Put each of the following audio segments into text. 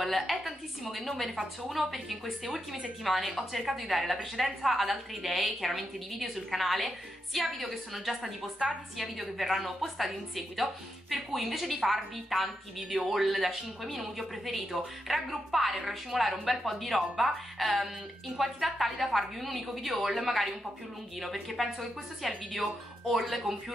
haul è tantissimo che non ve ne faccio uno perché in queste ultime settimane ho cercato di dare la precedenza ad altre idee, chiaramente di video sul canale, sia video che sono già stati postati, sia video che verranno postati in seguito, per cui invece di farvi tanti video haul da 5 minuti ho preferito raggruppare racimolare un bel po' di roba ehm, in quantità tali da farvi un unico video haul magari un po' più lunghino perché penso che questo sia il video haul con più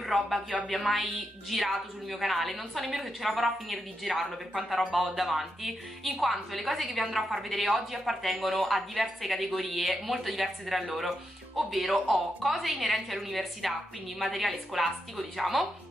roba che io abbia mai girato sul mio canale, non so nemmeno se ce la farò a finire di girarlo per quanta roba ho davanti, in quanto le cose che vi andrò a far vedere oggi appartengono a diverse categorie, molto diverse tra loro, ovvero ho cose inerenti all'università, quindi materiale scolastico diciamo,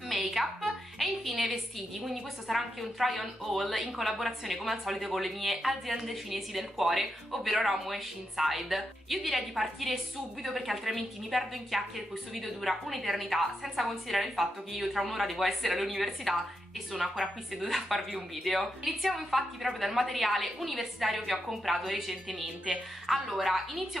make-up e infine vestiti, quindi questo sarà anche un try on haul in collaborazione come al solito con le mie aziende cinesi del cuore, ovvero Romo e Shinside. Io direi di partire subito perché altrimenti mi perdo in chiacchiere e questo video dura un'eternità, senza considerare il fatto che io tra un'ora devo essere all'università e sono ancora qui seduta a farvi un video. Iniziamo infatti proprio dal materiale universitario che ho comprato recentemente. Allora, inizio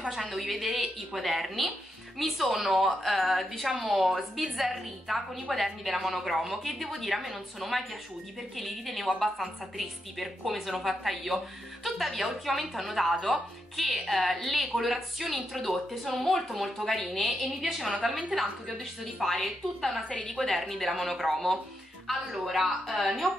facendovi vedere i quaderni. Mi sono, eh, diciamo, sbizzarrita con i quaderni della monocromo che devo dire a me non sono mai piaciuti perché li ritenevo abbastanza tristi per come sono fatta io. Tuttavia, ultimamente ho notato che eh, le colorazioni introdotte sono molto molto carine e mi piacevano talmente tanto che ho deciso di fare tutta una serie di quaderni della monocromo. Allora, eh, ne ho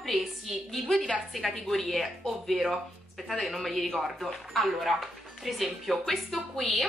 presi di due diverse categorie, ovvero, aspettate che non me li ricordo, allora, per esempio questo qui,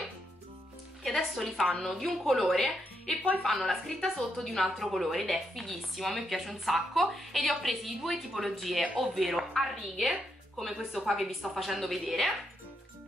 che adesso li fanno di un colore e poi fanno la scritta sotto di un altro colore ed è fighissimo, a me piace un sacco. E li ho presi di due tipologie, ovvero a righe, come questo qua che vi sto facendo vedere,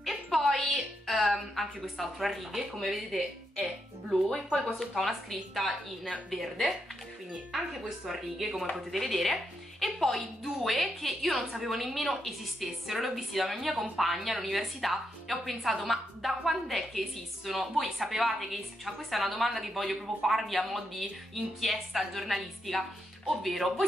e poi um, anche quest'altro a righe, come vedete è blu e poi qua sotto ha una scritta in verde, quindi anche questo a righe come potete vedere e poi due che io non sapevo nemmeno esistessero, l'ho visti da una mia compagna all'università e ho pensato ma da quando è che esistono? Voi sapevate che? Cioè questa è una domanda che voglio proprio farvi a mo' di inchiesta giornalistica, ovvero voi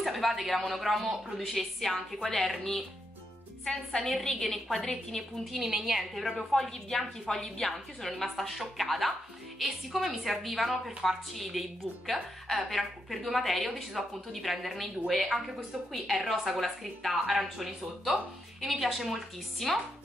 sapevate che la monocromo producesse anche quaderni senza né righe né quadretti né puntini né niente, proprio fogli bianchi, fogli bianchi, sono rimasta scioccata e siccome mi servivano per farci dei book eh, per, per, due materie ho deciso appunto di prenderne due, anche questo qui è rosa con la scritta arancioni sotto e mi piace moltissimo.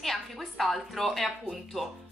E anche quest'altro è appunto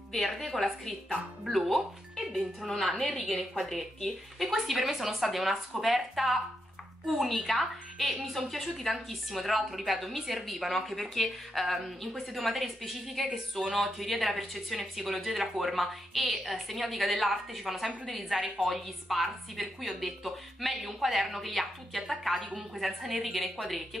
verde con la scritta blu e dentro non ha né righe né quadretti. E questi per me sono state una scoperta unica e mi sono piaciuti tantissimo, tra l'altro ripeto mi servivano anche perché um, in queste due materie specifiche che sono teoria della percezione e psicologia della forma e uh, semiotica dell'arte ci fanno sempre utilizzare fogli sparsi per cui ho detto meglio un quaderno che li ha tutti attaccati comunque senza né righe né quadretti. E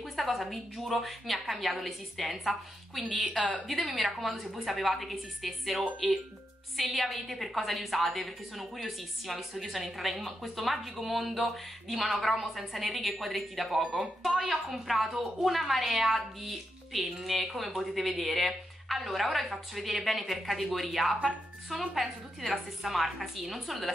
questa cosa vi giuro mi ha cambiato l'esistenza. Quindi uh, ditemi mi raccomando se voi sapevate che esistessero e se li avete per cosa li usate perché sono curiosissima visto che io sono entrata in questo magico mondo di monocromo senza né righe e quadretti da poco. Poi ho comprato una marea di penne come potete vedere. Allora, ora vi faccio vedere bene per categoria, sono penso tutti della stessa marca, sì, non solo della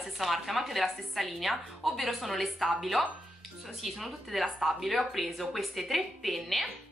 stessa marca ma anche della stessa linea, ovvero sono le Stabilo, so, sì, sono tutte della Stabilo e ho preso queste tre penne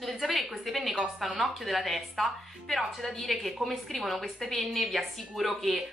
Dovete sapere che queste penne costano un occhio della testa, però c'è da dire che come scrivono queste penne vi assicuro che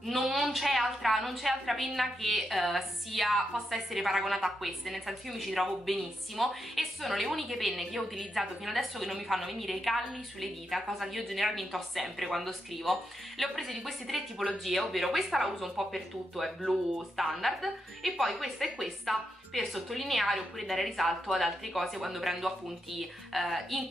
non c'è altra, altra, penna che uh, sia, possa essere paragonata a queste, nel senso io mi ci trovo benissimo e sono le uniche penne che ho utilizzato fino adesso che non mi fanno venire i calli sulle dita, cosa che io generalmente ho sempre quando scrivo. Le ho prese di queste tre tipologie, ovvero questa la uso un po' per tutto, è blu standard, e poi questa e questa per sottolineare oppure dare risalto ad altre cose quando prendo appunti eh, in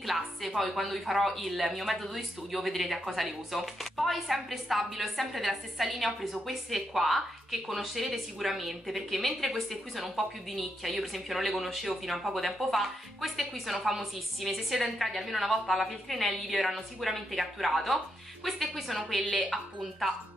classe, poi quando vi farò il mio metodo di studio vedrete a cosa le uso. Poi sempre stabilo e sempre della stessa linea ho preso queste qua che conoscerete sicuramente perché mentre queste qui sono un po' più di nicchia, io per esempio non le conoscevo fino a poco tempo fa, queste qui sono famosissime, se siete entrati almeno una volta alla Feltrinelli vi avranno sicuramente catturato. Queste qui sono quelle a punta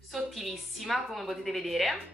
sottilissima come potete vedere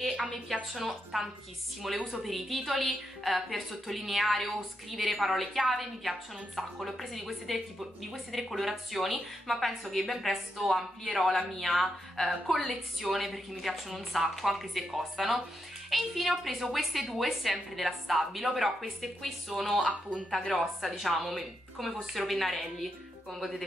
e a me piacciono tantissimo, le uso per i titoli, eh, per sottolineare o scrivere parole chiave, mi piacciono un sacco, le ho prese di queste tre, tipo, di queste tre colorazioni ma penso che ben presto amplierò la mia eh, collezione perché mi piacciono un sacco anche se costano. E infine ho preso queste due sempre della Stabilo però queste qui sono a punta grossa diciamo come fossero pennarelli come potete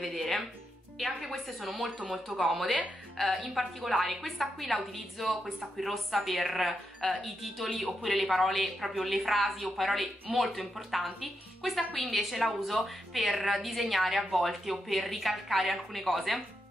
vedere. E anche queste sono molto molto comode uh, in particolare questa qui la utilizzo, questa qui rossa per uh, i titoli oppure le parole, proprio le frasi o parole molto importanti, questa qui invece la uso per disegnare a volte o per ricalcare alcune cose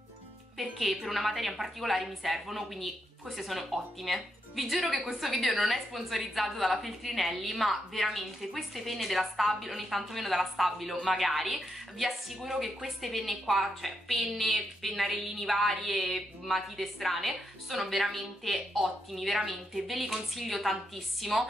perché per una materia in particolare mi servono, quindi queste sono ottime. Vi giuro che questo video non è sponsorizzato dalla Feltrinelli, ma veramente queste penne della Stabilo, né tantomeno dalla Stabilo magari, vi assicuro che queste penne qua, cioè penne, pennarellini vari e matite strane, sono veramente ottimi, veramente, ve li consiglio tantissimo,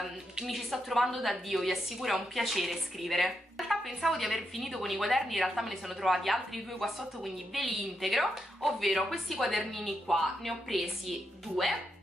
um, mi ci sto trovando da Dio, vi assicuro è un piacere scrivere. In realtà pensavo di aver finito con i quaderni, in realtà me ne sono trovati altri due qua sotto, quindi ve li integro, ovvero questi quadernini qua, ne ho presi due,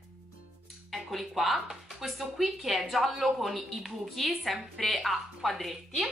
eccoli qua. Questo qui che è giallo con i buchi sempre a quadretti.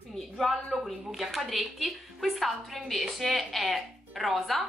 Quindi giallo con i buchi a quadretti. Quest'altro invece è rosa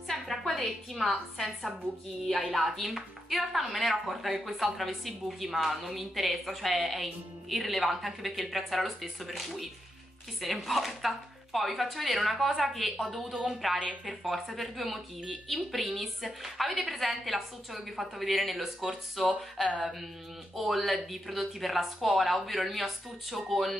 sempre a quadretti ma senza buchi ai lati. In realtà non me ne ero accorta che quest'altro avesse i buchi ma non mi interessa cioè è irrilevante anche perché il prezzo era lo stesso per cui chi se ne importa poi vi faccio vedere una cosa che ho dovuto comprare per forza per due motivi. In primis, avete presente l'astuccio che vi ho fatto vedere nello scorso um, haul di prodotti per la scuola, ovvero il mio astuccio con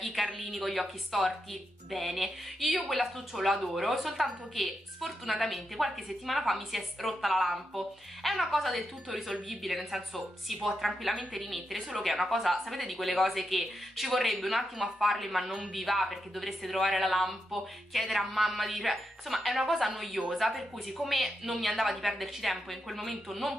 i carlini con gli occhi storti? Bene. Io quell'astuccio lo adoro, soltanto che sfortunatamente qualche settimana fa mi si è rotta la lampo. È una cosa del tutto risolvibile, nel senso si può tranquillamente rimettere, solo che è una cosa, sapete di quelle cose che ci vorrebbe un attimo a farle ma non vi va perché dovreste trovare la lampo, chiedere a mamma di... insomma è una cosa noiosa, per cui siccome non mi andava di perderci tempo e in quel momento non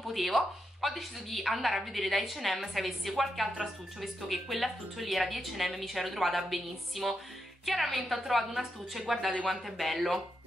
potevo, ho deciso di andare a vedere da H&M se avessi qualche altro astuccio, visto che quell'astuccio lì era di H&M e mi ci ero trovata benissimo. Chiaramente ho trovato un astuccio e guardate quanto è bello.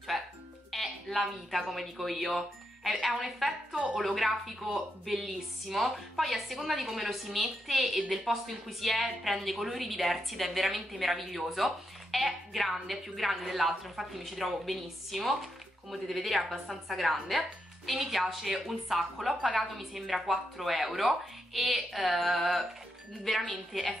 Cioè, è la vita, come dico io. È, un effetto olografico bellissimo. Poi a seconda di come lo si mette e del posto in cui si è, prende colori diversi ed è veramente meraviglioso. È grande, è più grande dell'altro, infatti mi ci trovo benissimo. Come potete vedere è abbastanza grande e mi piace un sacco, l'ho pagato mi sembra 4 euro e eh, veramente è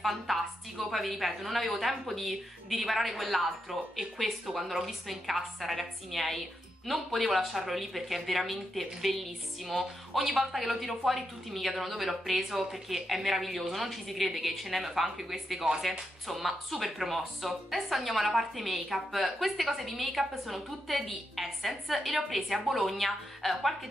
fantastico. Poi vi ripeto non avevo tempo di, di riparare quell'altro e questo quando l'ho visto in cassa ragazzi miei non potevo lasciarlo lì perché è veramente bellissimo. Ogni volta che lo tiro fuori tutti mi chiedono dove l'ho preso perché è meraviglioso. Non ci si crede che H&M fa anche queste cose. Insomma super promosso. Adesso andiamo alla parte make up queste cose di make up sono tutte di Essence e le ho prese a Bologna eh, qualche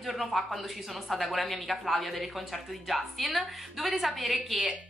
giorno fa quando ci sono stata con la mia amica Flavia del concerto di Justin. Dovete sapere che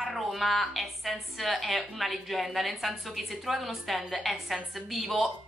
a Roma Essence è una leggenda, nel senso che se trovate uno stand Essence vivo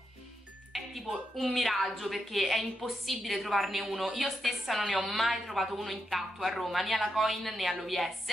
è tipo un miraggio perché è impossibile trovarne uno. Io stessa non ne ho mai trovato uno intatto a Roma, né alla Coin né all'OVS.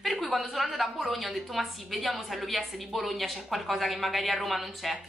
Per cui quando sono andata a Bologna ho detto ma sì, vediamo se all'OVS di Bologna c'è qualcosa che magari a Roma non c'è.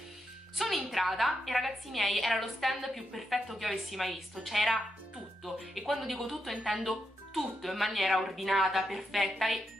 Sono entrata e ragazzi miei era lo stand più perfetto che avessi mai visto, c'era tutto. E quando dico tutto intendo tutto in maniera ordinata, perfetta e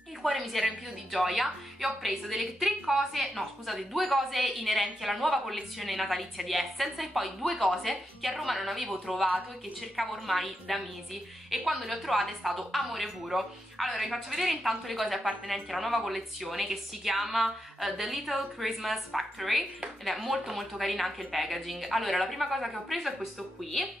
il cuore mi si è riempito di gioia e ho preso delle tre cose, no scusate, due cose inerenti alla nuova collezione natalizia di Essence e poi due cose che a Roma non avevo trovato e che cercavo ormai da mesi e quando le ho trovate è stato amore puro. Allora vi faccio vedere intanto le cose appartenenti alla nuova collezione che si chiama uh, The Little Christmas Factory ed è molto molto carina anche il packaging. Allora la prima cosa che ho preso è questo qui,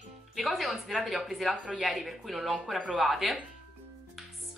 le cose considerate le ho prese l'altro ieri per cui non le ho ancora provate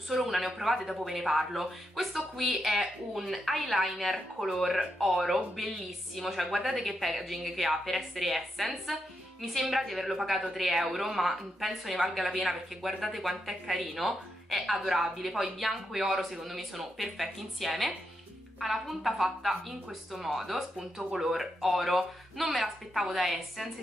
solo una ne ho provate dopo ve ne parlo. Questo qui è un eyeliner color oro bellissimo cioè guardate che packaging che ha per essere Essence. Mi sembra di averlo pagato 3 euro ma penso ne valga la pena perché guardate quanto è carino è adorabile. Poi bianco e oro secondo me sono perfetti insieme. Ha la punta fatta in questo modo, spunto color oro. Non me l'aspettavo da Essence e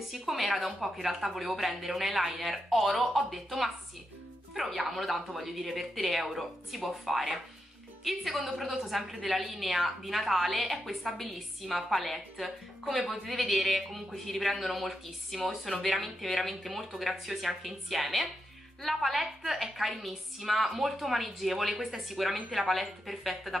siccome era da un po' che in realtà volevo prendere un eyeliner oro, ho detto ma sì, proviamolo, tanto voglio dire per 3 euro si può fare. Il secondo prodotto sempre della linea di Natale è questa bellissima palette. Come potete vedere comunque si riprendono moltissimo e sono veramente veramente molto graziosi anche insieme. La palette è carinissima, molto maneggevole, questa è sicuramente la palette perfetta da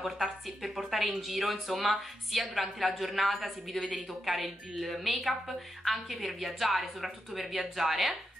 portarsi, per portare in giro, insomma, sia durante la giornata se vi dovete ritoccare il, il make up, anche per viaggiare, soprattutto per viaggiare.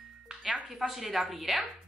È anche facile da aprire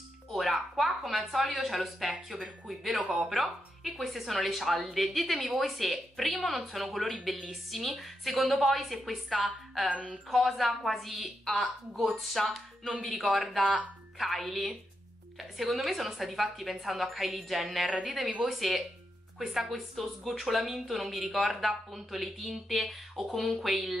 Ora, qua come al solito c'è lo specchio per cui ve lo copro e queste sono le cialde. Ditemi voi se primo non sono colori bellissimi, secondo poi se questa um, cosa quasi a goccia non vi ricorda Kylie. Cioè, secondo me sono stati fatti pensando a Kylie Jenner. Ditemi voi se questa, questo sgocciolamento non vi ricorda appunto le tinte o comunque il,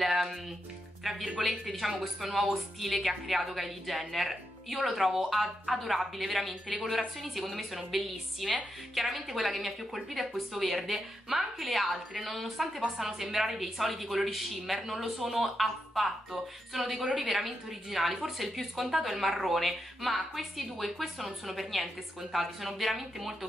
um, tra virgolette, diciamo questo nuovo stile che ha creato Kylie Jenner io lo trovo ad adorabile veramente, le colorazioni secondo me sono bellissime, chiaramente quella che mi ha più colpito è questo verde, ma anche le altre, nonostante possano sembrare dei soliti colori shimmer, non lo sono affatto, sono dei colori veramente originali, forse il più scontato è il marrone, ma questi due e questo non sono per niente scontati, sono veramente molto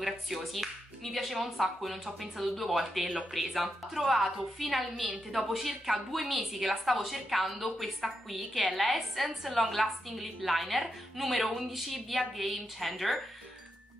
graziosi, mi piaceva un sacco e non ci ho pensato due volte e l'ho presa. Ho trovato finalmente, dopo circa due mesi che la stavo cercando, questa qui, che è la Essence Long Lasting Lip Liner, numero 11 via Game Changer.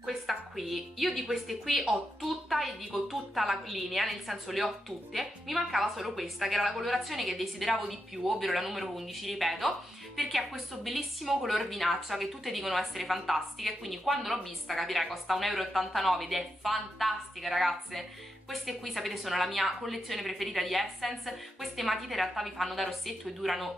Questa qui, io di queste qui ho tutta e dico tutta la linea, nel senso le ho tutte, mi mancava solo questa che era la colorazione che desideravo di più, ovvero la numero 11, ripeto, perché ha questo bellissimo color vinaccia che tutte dicono essere fantastiche, quindi quando l'ho vista capirai costa 1,89€ ed è fantastica ragazze, queste qui sapete sono la mia collezione preferita di Essence, queste matite in realtà vi fanno da rossetto e durano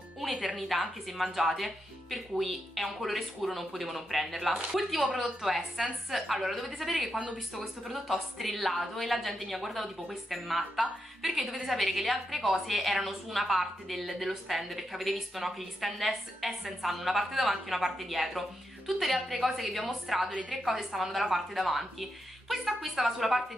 un'eternità anche se mangiate, per cui è un colore scuro, non potevo non prenderla. Ultimo prodotto Essence, allora dovete sapere che quando ho visto questo prodotto ho strillato e la gente mi ha guardato tipo questa è matta, perché dovete sapere che le altre cose erano su una parte del, dello stand, perché avete visto no, che gli stand Essence hanno una parte davanti e una parte dietro. Tutte le altre cose che vi ho mostrato, le tre cose stavano dalla parte davanti. Questa qui stava sulla parte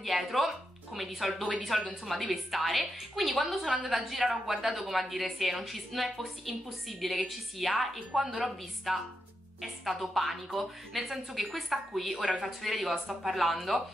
dietro di dove di solito insomma deve stare quindi quando sono andata a girare ho guardato come a dire se non, ci, non è impossibile che ci sia e quando l'ho vista è stato panico nel senso che questa qui, ora vi faccio vedere di cosa sto parlando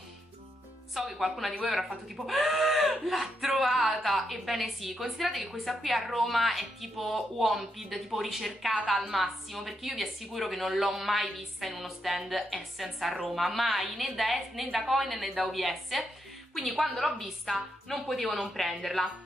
so che qualcuna di voi avrà fatto tipo ah, l'ha trovata ebbene sì, considerate che questa qui a Roma è tipo Wampid, tipo ricercata al massimo perché io vi assicuro che non l'ho mai vista in uno stand Essence a Roma mai, né da, né da Coin né da OVS quindi quando l'ho vista non potevo non prenderla.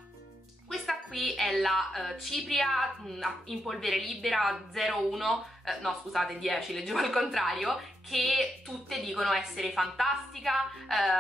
Questa qui è la uh, Cipria mm, in polvere libera 01, eh, no scusate 10, leggevo al contrario, che tutte dicono essere fantastica,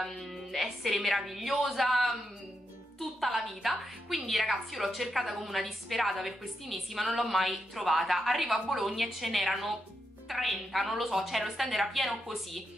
um, essere meravigliosa, um, tutta la vita, quindi ragazzi io l'ho cercata come una disperata per questi mesi ma non l'ho mai trovata. Arrivo a Bologna e ce n'erano 30, non lo so, cioè lo stand era pieno così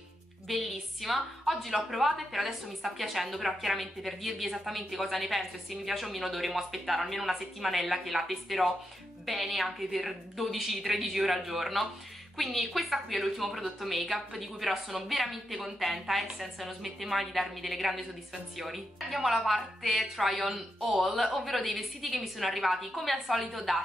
bellissima. Oggi l'ho provata e per adesso mi sta piacendo però chiaramente per dirvi esattamente cosa ne penso e se mi piace o meno dovremo aspettare almeno una settimanella che la testerò bene anche per 12-13 ore al giorno. Quindi questa qui è l'ultimo prodotto make up di cui però sono veramente contenta Essence non smette mai di darmi delle grandi soddisfazioni. Andiamo alla parte try on all ovvero dei vestiti che mi sono arrivati come al solito da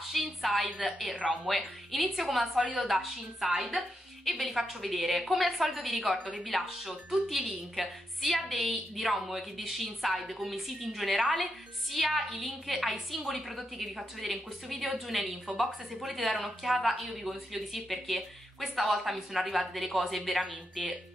Sheenside e Romwe inizio come al solito da Sheenside e ve li faccio vedere. Come al solito vi ricordo che vi lascio tutti i link sia dei, di Romwe che di Sheenside come siti in generale sia i link ai singoli prodotti che vi faccio vedere in questo video giù nell'info box se volete dare un'occhiata io vi consiglio di sì perché questa volta mi sono arrivate delle cose veramente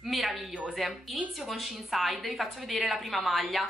meravigliose. Inizio con Sheenside, vi faccio vedere la prima maglia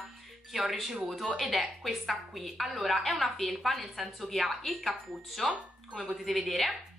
che ho ricevuto ed è questa qui. Allora, è una felpa nel senso che ha il cappuccio, come potete vedere,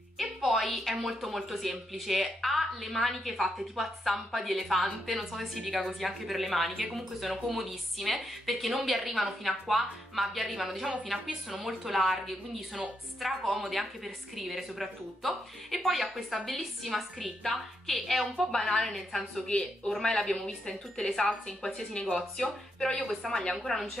e poi è molto molto semplice, ha le maniche fatte tipo a zampa di elefante, non so se si dica così anche per le maniche, comunque sono comodissime perché non vi arrivano fino a qua, ma vi arrivano diciamo fino a qui sono molto larghe, quindi sono stracomode anche per scrivere soprattutto. E poi ha questa bellissima scritta che è un po' banale nel senso che ormai l'abbiamo vista in tutte le salse, in qualsiasi negozio, però io questa maglia ancora non ce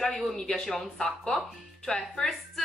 l'avevo e mi piaceva un sacco, cioè First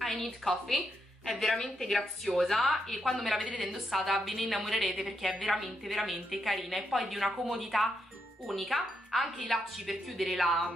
I Need Coffee è veramente graziosa e quando me la vedrete indossata ve ne innamorerete perché è veramente veramente carina. E poi di una comodità unica, anche i lacci per chiudere la,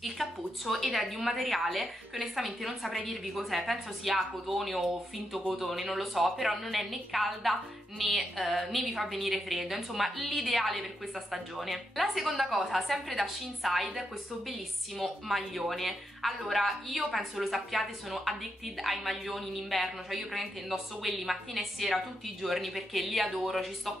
il cappuccio ed è di un materiale che onestamente non saprei dirvi cos'è, penso sia cotone o finto cotone, non lo so, però non è né calda né, eh, né vi fa venire freddo, insomma l'ideale per questa stagione. La seconda cosa, sempre da Shinside, questo bellissimo maglione. Allora, io penso lo sappiate, sono addicted ai maglioni in inverno, cioè io praticamente indosso quelli mattina e sera tutti i giorni perché li adoro, ci sto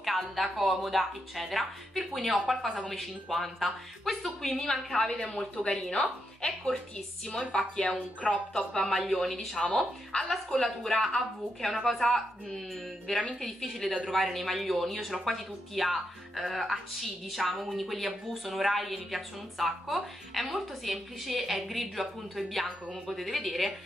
calda, comoda, eccetera, per cui ne ho qualcosa come 50. Questo qui mi mancava ed è molto carino cortissimo, infatti è un crop top a maglioni diciamo, ha la scollatura a V che è una cosa mh, veramente difficile da trovare nei maglioni, io ce l'ho quasi tutti a, uh, a C diciamo, quindi quelli a V sono rari e mi piacciono un sacco, è molto semplice, è grigio appunto e bianco come potete vedere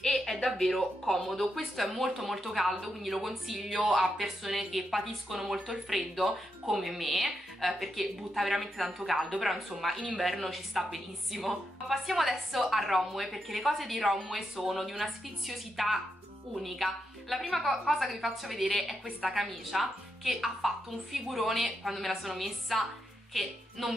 e è davvero comodo, questo è molto molto caldo quindi lo consiglio a persone che patiscono molto il freddo come me eh, perché butta veramente tanto caldo, però insomma in inverno ci sta benissimo. Passiamo adesso a Romwe perché le cose di Romwe sono di una sfiziosità unica. La prima co cosa che vi faccio vedere è questa camicia che ha fatto un figurone quando me la sono messa che non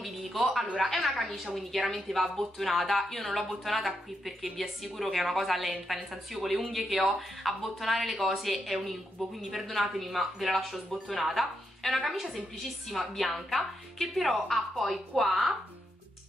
vi dico allora è una camicia quindi chiaramente va abbottonata io non l'ho abbottonata qui perché vi assicuro che è una cosa lenta nel senso io con le unghie che ho abbottonare le cose è un incubo quindi perdonatemi ma ve la lascio sbottonata è una camicia semplicissima bianca che però ha poi qua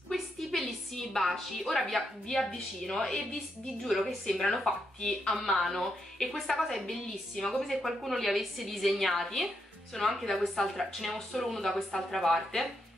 questi bellissimi baci. Ora vi, vi avvicino e vi, vi, giuro che sembrano fatti a mano. E questa cosa è bellissima come se qualcuno li avesse disegnati. Sono anche da quest'altra ce ne ho solo uno da quest'altra parte.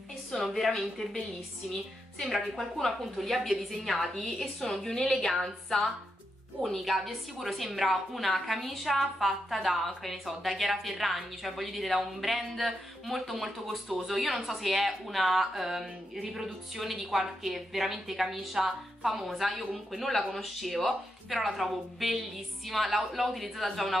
E sono veramente bellissimi. Sembra che qualcuno appunto li abbia disegnati e sono di un'eleganza unica, vi assicuro sembra una camicia fatta da, che ne so, da Chiara Ferragni, cioè voglio dire da un brand molto molto costoso. Io non so se è una um, riproduzione di qualche veramente camicia famosa, io comunque non la conoscevo, però la trovo bellissima, l'ho utilizzata già una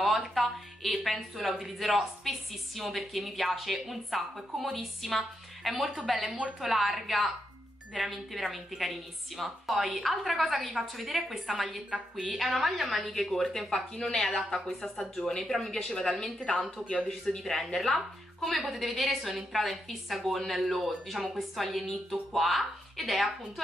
volta e penso la utilizzerò spessissimo perché mi piace un sacco, è comodissima, è molto bella, è molto larga, veramente veramente carinissima poi altra cosa che vi faccio vedere è questa maglietta qui. È una maglia a maniche corte infatti non è adatta a questa stagione però mi piaceva talmente tanto che ho deciso di prenderla. Come potete vedere sono entrata in fissa con lo, diciamo, questo alienito qua ed è appunto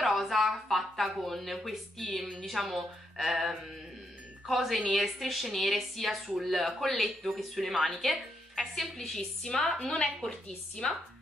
rosa fatta con questi diciamo ehm, cose nere, strisce nere sia sul colletto che sulle maniche. È semplicissima, non è cortissima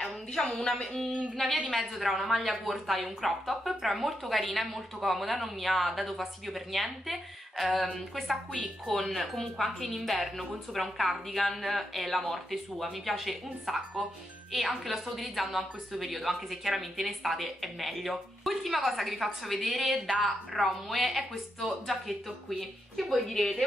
è un, diciamo una, una, via di mezzo tra una maglia corta e un crop top, però è molto carina, è molto comoda, non mi ha dato fastidio per niente. Um, questa qui con, comunque anche in inverno, con sopra un cardigan, è la morte sua, mi piace un sacco e anche lo sto utilizzando in questo periodo, anche se chiaramente in estate è meglio. L'ultima cosa che vi faccio vedere da Romwe è questo giacchetto qui, che voi direte,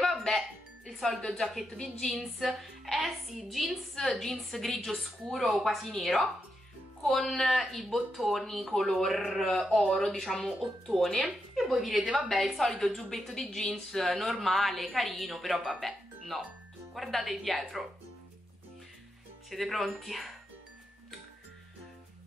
vabbè, il solito giacchetto di jeans. Eh sì, jeans, jeans grigio scuro quasi nero con i bottoni color oro, diciamo ottone. E voi direte vabbè il solito giubbetto di jeans normale, carino, però vabbè, no, guardate dietro. Siete pronti?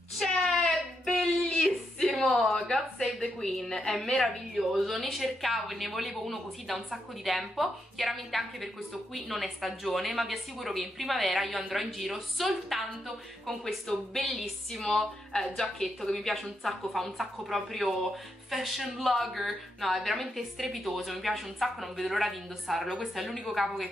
C'è bellissimo! God Save the Queen, è meraviglioso, ne cercavo e ne volevo uno così da un sacco di tempo, chiaramente anche per questo qui non è stagione, ma vi assicuro che in primavera io andrò in giro soltanto con questo bellissimo eh, giacchetto che mi piace un sacco, fa un sacco proprio fashion blogger, no è veramente strepitoso, mi piace un sacco, non vedo l'ora di indossarlo, questo è l'unico capo che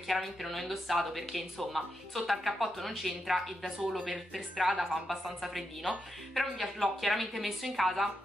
chiaramente non ho indossato perché insomma sotto al cappotto non c'entra e da solo per, per strada fa abbastanza freddino, però l'ho chiaramente messo in casa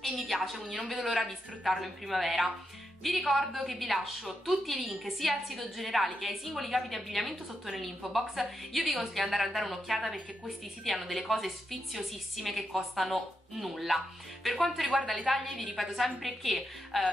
e mi piace, quindi non vedo l'ora di sfruttarlo in primavera. Vi ricordo che vi lascio tutti i link sia al sito generale che ai singoli capi di abbigliamento sotto nell'info box. Io vi consiglio di andare a dare un'occhiata perché questi siti hanno delle cose sfiziosissime che costano nulla. Per quanto riguarda le taglie vi ripeto sempre che eh,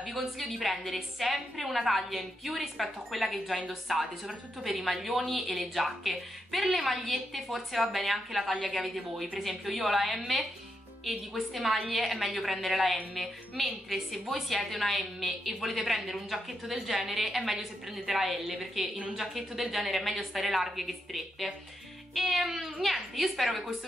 vi consiglio di prendere sempre una taglia in più rispetto a quella che già indossate, soprattutto per i maglioni e le giacche. Per le magliette forse va bene anche la taglia che avete voi, per esempio io ho la M e di queste maglie è meglio prendere la M, mentre se voi siete una M e volete prendere un giacchetto del genere è meglio se prendete la L, perché in un giacchetto del genere è meglio stare larghe che strette. E ehm, niente, io spero che questo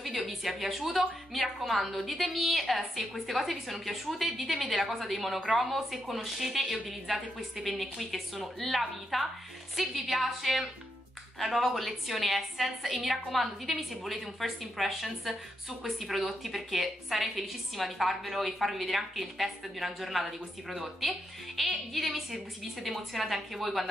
video vi sia piaciuto, mi raccomando ditemi eh, se queste cose vi sono piaciute, ditemi della cosa dei monocromo, se conoscete e utilizzate queste penne qui che sono la vita, se vi piace la nuova collezione Essence. E mi raccomando ditemi se volete un first impressions su questi prodotti perché sarei felicissima di farvelo e farvi vedere anche il test di una giornata di questi prodotti. E ditemi se vi siete emozionate anche voi quando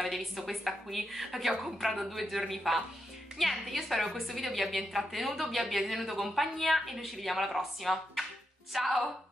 avete visto questa qui che ho comprato due giorni fa. Niente io spero che questo video vi abbia intrattenuto vi abbia tenuto compagnia e noi ci vediamo alla prossima. Ciao?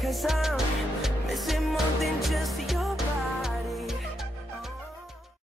Cause I'm missing more than just you